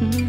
Mm-hmm.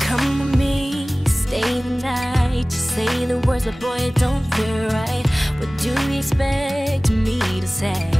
Come with me, stay the night. Just say the words, but boy, it don't feel right. What do you expect me to say?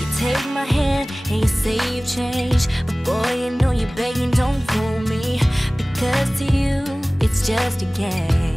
You take my hand and you say you've changed, but boy, you know you're begging, don't fool me. Because to you, it's just a game.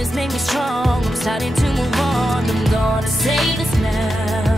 Has made me strong. I'm starting to move on. I'm gonna say this now.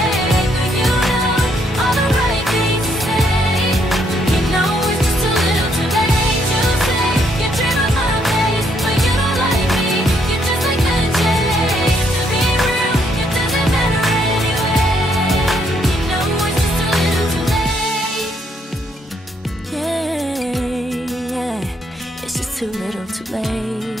Too late.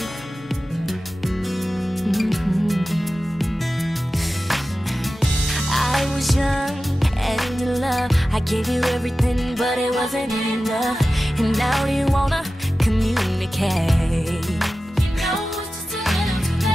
Mhm. I was young and in love. I gave you everything, but it wasn't enough. And now you wanna communicate.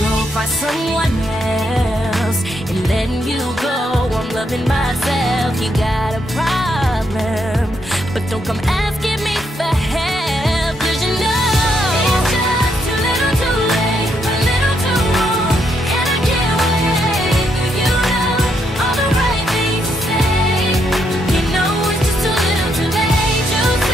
Go find someone else and letting you go. I'm loving myself. You got a problem, but don't come